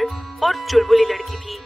सुंदर और चुलबुली लड़की थी,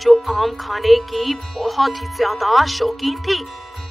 जो आम खाने की बहुत ही ज़्यादा शौकीन थी।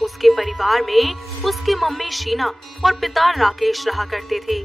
उसके परिवार में उसकी मम्मी शीना और पिता राकेश रहा करते थे।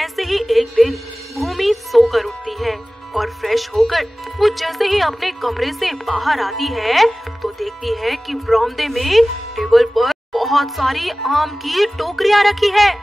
ऐसे ही एक दिन भूमि सोकर उठती है और फ्रेश होकर वो जैसे ही अपने कमरे से बाहर आती है तो देखती है कि बरामदे में टेबल पर बहुत सारी आम की टोकरियाँ रखी है,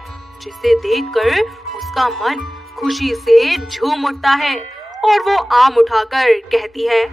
जिसे देखकर उसका मन खुशी से झूम उठता है। और वो आम उठाकर कहती है,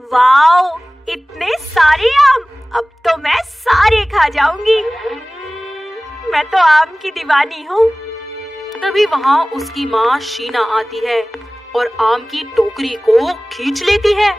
वाओ, इतने सारे आम! अब तो मैं सारे खा जाऊँगी। मैं तो आम की दीवानी हूँ। तभी वहाँ उसकी माँ शीना आती है और आम की टोकरी को खींच लेती है।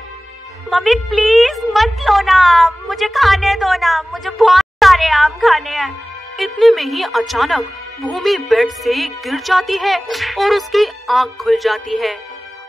मम्मी, प्लीज़ मत लो ना आम। मुझे खाने दो ना। मुझे बहुत सारे आम खाने हैं। इतने में ही अचानक भूमि बेड से गिर जाती है और उसकी आँख खुल जाती है।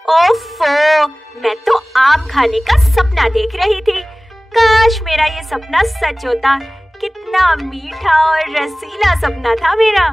ओफो, मैं तो आम खाने का सपना देख रही थी। काश मेरा ये सपना सच होता। कितना मीठा और रसीला सपना था मेरा।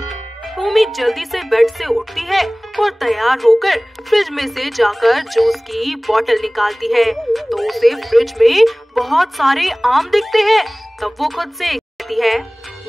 भूमि जल्दी से बेड से उठती है और तैयार होकर फ्रिज में से जाकर जूस की बोतल निकालती है। तो उसे फ्रिज में बहुत सारे आम दिखते हैं। तब वो खुद से कहती है,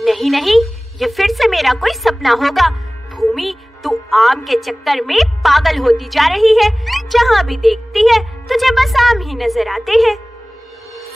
नहीं नहीं, ये फिर से मेरा कोई सपना होगा। भूमि तू आम के चक्कर में पागल होती जा रही है। जहाँ भी देखती है, तुझे बस आम ही नज़र आते हैं।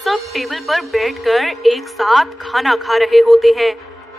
सब टेबल पर बैठकर एक साथ खाना खा रहे होते हैं,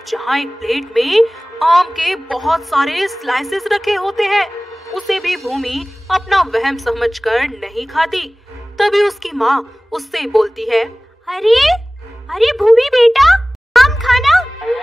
जहाँ एक प्लेट में आम के बहुत सारे स्लाइसेस रखे होते हैं। उसे भी भूमि अपना वहम समझकर नहीं खाती। तभी उसकी माँ उससे बोलती है, अरे अरे भूमि बेटा, आम खाना,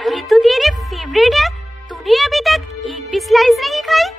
ये तो तेरे फेवरेट है। तूने अभी तक एक भी स्लाइस नहीं खाई?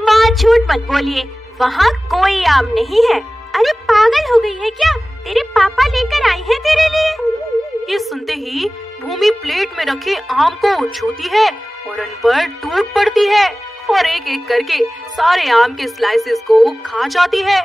माँ झूठ मत बोलिए, वहाँ कोई आम नहीं है। अरे पागल हो गई है क्या? तेरे पापा लेकर आए हैं तेरे लिए। ये सुनते ही भूमि प्लेट में रखे आम को छूती है और उन पर टूट पड़ती है और एक एक करके सारे आम के स्लाइसेस को खा जाती है।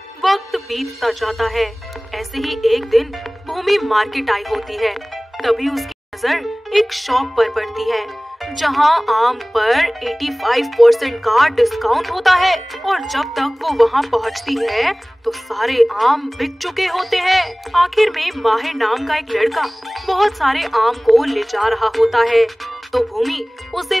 वक्त बीतता जाता है। ऐसे ही एक दिन भूमि मार्केट आई होती है। तभी उसकी नज़र एक शॉप पर पड़ती है। जहाँ आम पर 85 परसेंट का डिस्काउंट होता है और जब तक वो वहाँ पहुँचती है तो सारे आम बिक चुके होते हैं। आखिर में माहिर नाम का एक लड़का बहुत सारे आम को ले जा रहा होता है तो भूमि उसे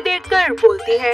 देखकर बोलती है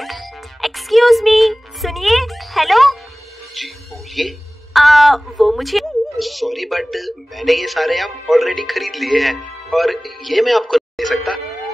एक्सक्यूज मी सुनिए हेलो जी बोलिए। आ, वो मुझे सॉरी बट मैंने ये सारे आम ऑलरेडी खरीद लिए हैं और ये मैं आपको नहीं दे सकता।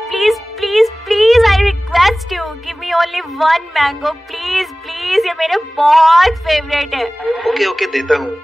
Please please please I request you give me only one mango please please ये मेरे बहुत फेवरेट है। ओके ओके देता हूँ।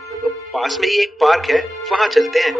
पास में ही एक पार्क है वहाँ चलते हैं।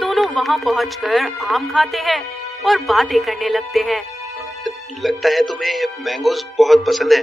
दोनों वहाँ पहुँच कर आम खाते हैं और बातें करने लगते हैं। लगता है तुम्हें मैंगोज बहुत पसंद है।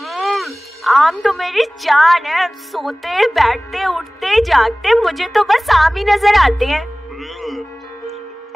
हम्म, आम तो मेरी जान है। सोते बैठते उठते जागते मुझे तो बस आम ही नज़र आते हैं। हम्म,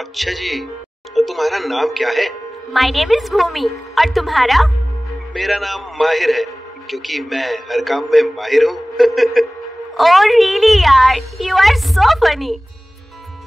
अच्छा जी। तुम्हारा नाम क्या है? माय नेम इज़ भूमि और तुम्हारा? मेरा नाम माहिर है क्योंकि मैं हर काम में माहिर हूँ। ओह रियली यार? यू आर सो फनी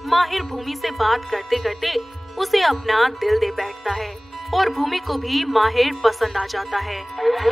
माहिर भूमि से बात करते करते उसे अपना दिल दे बैठता है और भूमि को भी माहिर पसंद आ जाता है।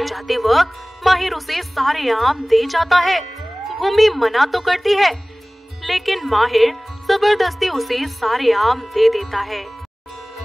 जाते वक्त माहिर उसे सारे आम दे जाता है। भूमि मना तो करती है लेकिन माहिर ज़बरदस्ती उसे सारे आम दे देता है।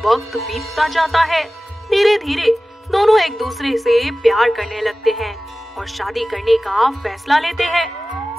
वक्त बीतता जाता है। धीरे धीरे दोनों एक दूसरे से प्यार करने लगते हैं और शादी करने का फैसला लेते हैं।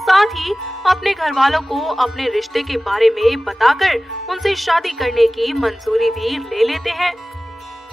साथ ही अपने घर वालों को अपने रिश्ते के बारे में बताकर उनसे शादी करने की मंजूरी भी ले लेते हैं।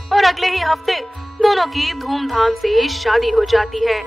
और अगले ही हफ़्ते दोनों की धूमधाम से शादी हो जाती है।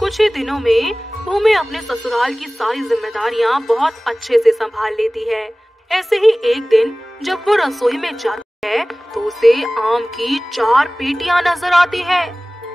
कुछ ही दिनों में भूमि अपने ससुराल की सारी जिम्मेदारियाँ बहुत अच्छे से संभाल लेती है। ऐसे ही एक दिन जब वो रसोई में जाती है तो उसे आम की चार पेटियाँ नज़र आती है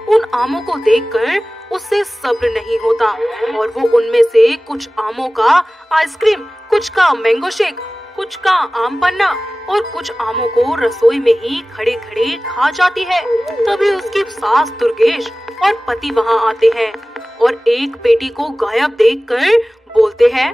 उन आमों को देखकर उससे सब्र नहीं होता और वो उनमें से कुछ आमों का आइसक्रीम कुछ का मैंगो शेक कुछ का आम पन्ना और कुछ आमों को रसोई में ही खड़े खड़े खा जाती है तभी उसकी सास दुर्गेश और पति वहाँ आते हैं और एक बेटी को गायब देखकर बोलते हैं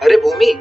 अरे भूमि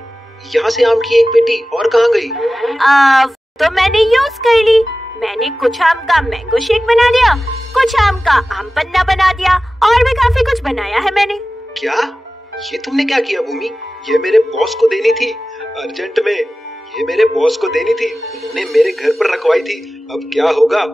यहाँ से आम की एक पेटी और कहाँ गई? आ, तो मैंने यूज़ कर ली। मैंने कुछ आम का मैंगो शेक बना दिया कुछ आम का आम पन्ना बना दिया और भी काफ़ी कुछ बनाया है मैंने। क्या? ये तुमने क्या किया भूमि? ये मेरे बॉस को देनी थी। अर्जेंट में ये मेरे बॉस को देनी थी। उन्होंने मेरे घर पर रखवाई थी। अब क्या होगा?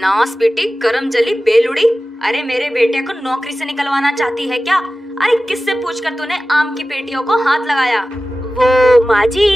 नास बेटी करम जली बेलुड़ी। अरे मेरे बेटे को नौकरी से निकलवाना चाहती है क्या? अरे किससे पूछकर तूने आम की पेटियों को हाथ लगाया? वो माँ जी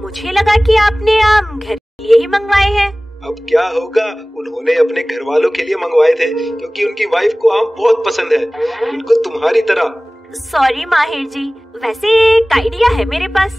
मुझे लगा कि आपने आम घर लिए ही मंगवाए हैं। अब क्या होगा? उन्होंने अपने घर वालों के लिए मंगवाए थे क्योंकि उनकी वाइफ को आम बहुत पसंद है। उनको तुम्हारी तरह। सॉरी माहिर जी। वैसे एक आइडिया है मेरे पास।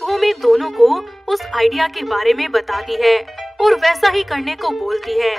भूमि दोनों को उस आइडिया के बारे में बताती है और वैसा ही करने को बोलती है।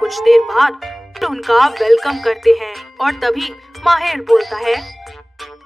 कुछ देर बाद उनका वेलकम करते हैं और तभी माहिर बोलता है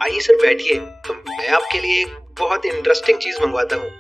आइए सर बैठिए। तो मैं आपके लिए एक बहुत इंटरेस्टिंग चीज़ मंगवाता हूँ।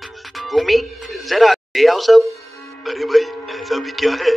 भूमि जरा ले आओ सब। अरे भाई ऐसा भी क्या है?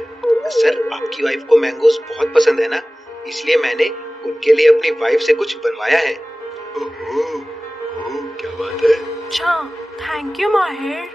सर आपकी वाइफ को मैंगोस बहुत पसंद है ना? इसलिए मैंने उनके लिए अपनी वाइफ से कुछ बनवाया है। ओहो, ओहो, क्या बात है? अच्छा थैंक यू माहिर।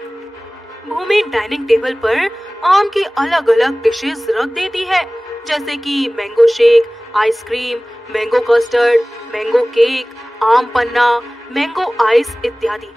भूमि डाइनिंग टेबल पर आम की अलग अलग डिशेस रख देती है जैसे कि mango shake ice cream mango custard mango cake आम पन्ना मैंगो आइस इत्यादि।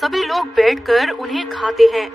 सभी लोग बैठकर उन्हें खाते हैं।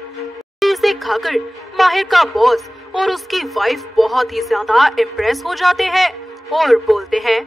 इसे खाकर माहिर का बॉस और उसकी वाइफ बहुत ही ज़्यादा इम्प्रेस हो जाते हैं और बोलते हैं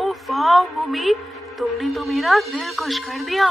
ओ वाह भूमि तुमने तो मेरा दिल खुश कर दिया।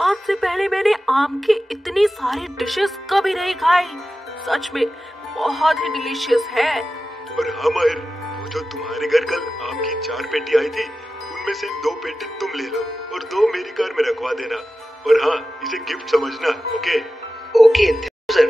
आज से पहले मैंने आम की इतनी सारी डिशेस कभी नहीं खाई सच में बहुत ही डिलीशियस है। और हाँ माहिर वो जो तुम्हारे घर कल आम की चार पेटी आई थी उनमें से दो पेटी तुम ले लो और दो मेरी कार में रखवा देना। और हाँ इसे गिफ्ट समझना ओके ओके सर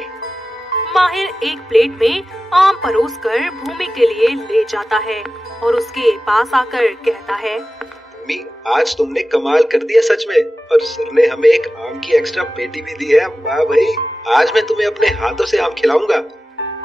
माहिर एक प्लेट में आम परोस कर भूमि के लिए ले जाता है और उसके पास आकर कहता है भूमि आज तुमने कमाल कर दिया सच में और सर ने हमें एक आम की एक्स्ट्रा पेटी भी दी है। वाह भाई आज मैं तुम्हें अपने हाथों से आम खिलाऊँगा।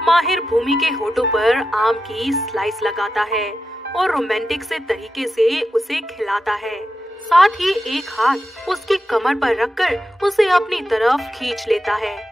माहिर भूमि के होठों पर आम की स्लाइस लगाता है और रोमांटिक से तरीके से उसे खिलाता है। साथ ही एक हाथ उसकी कमर पर रखकर उसे अपनी तरफ़ खींच लेता है।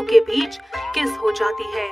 दोनों के बीच किस हो जाती है।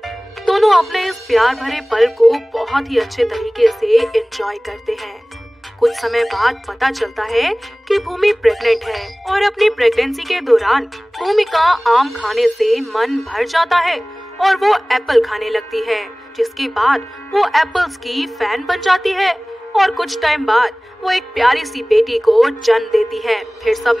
दोनों अपने इस प्यार भरे पल को बहुत ही अच्छे तरीके से एंजॉय करते हैं। कुछ समय बाद पता चलता है कि भूमि प्रेग्नेंट है और अपनी प्रेगनेंसी के दौरान भूमि का आम खाने से मन भर जाता है और वो एप्पल खाने लगती है, जिसके बाद वो एप्पल्स की फ़ैन बन जाती है और कुछ टाइम बाद वो एक प्यारी सी बेटी को जन्म देती है। फिर सब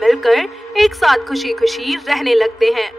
मिलकर एक साथ खुशी खुशी रहने लगते हैं।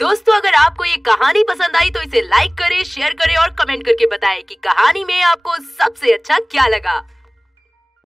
दोस्तों, अगर आपको ये कहानी पसंद आई तो इसे लाइक करें शेयर करें और कमेंट करके बताएँ कि कहानी में आपको सबसे अच्छा क्या लगा।